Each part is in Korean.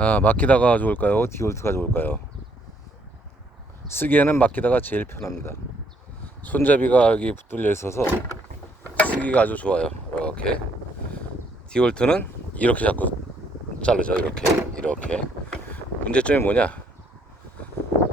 아, 맡기다가 좋을까요? 디올트가 좋을까요? 쓰기에는 맡기다가 제일 편합니다. 손잡이가 여기 붙들려 있어서 쓰기가 아주 좋아요. 이렇게. 디올트는 이렇게 자꾸 자르죠. 이렇게. 이렇게. 문제점이 뭐냐?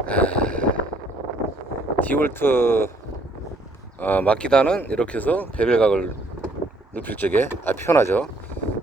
아, 디올트 어, 맡기다는 이렇게 해서 베벨각을 눕힐 적에 아, 편하죠.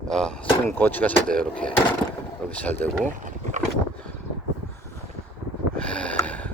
아, 손 거치가 잘 돼요. 이렇게. 잘 되고.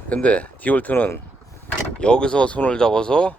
근데 디올트는 여기서 손을 잡아서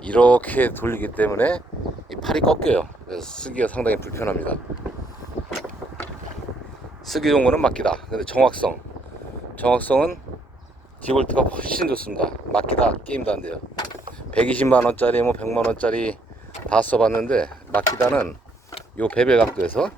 이렇게 돌리기 때문에 이 팔이 꺾여요. 그래서 쓰기가 상당히 불편합니다. 쓰기 좋은 거는 맡기다. 근데 정확성. 정확성은 디볼트가 훨씬 좋습니다. 맡기다 게임도 안 돼요. 120만원짜리, 뭐 100만원짜리 다 써봤는데, 맡기다는 요 베벨 각도에서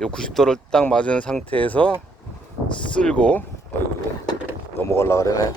요 90도를 딱 맞은 상태에서 쓸고, 어이구, 넘어가려고 그러네.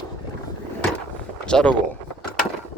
자르고,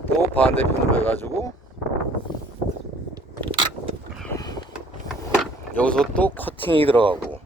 또 반대편으로 해가지고, 여기서 또 커팅이 들어가고,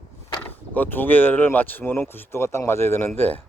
그 두 개를 맞추면은 90도가 딱 맞아야 되는데,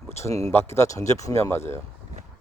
뭐 전, 맡기다 전 제품이 안 맞아요.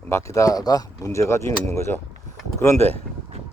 맡기다가 문제가 좀 있는 거죠. 그런데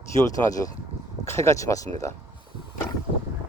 디올트는 아주 칼같이 맞습니다.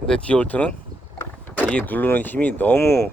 근데 디올트는 이 누르는 힘이 너무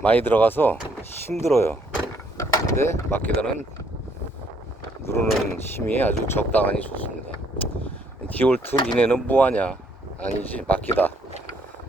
많이 들어가서 힘들어요. 근데 맡기다는 누르는 힘이 아주 적당하니 좋습니다. 디올트 니네는 뭐하냐? 아니지 맡기다.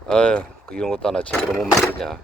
아유 그 이런 것도 하나 제대로 못 만드냐?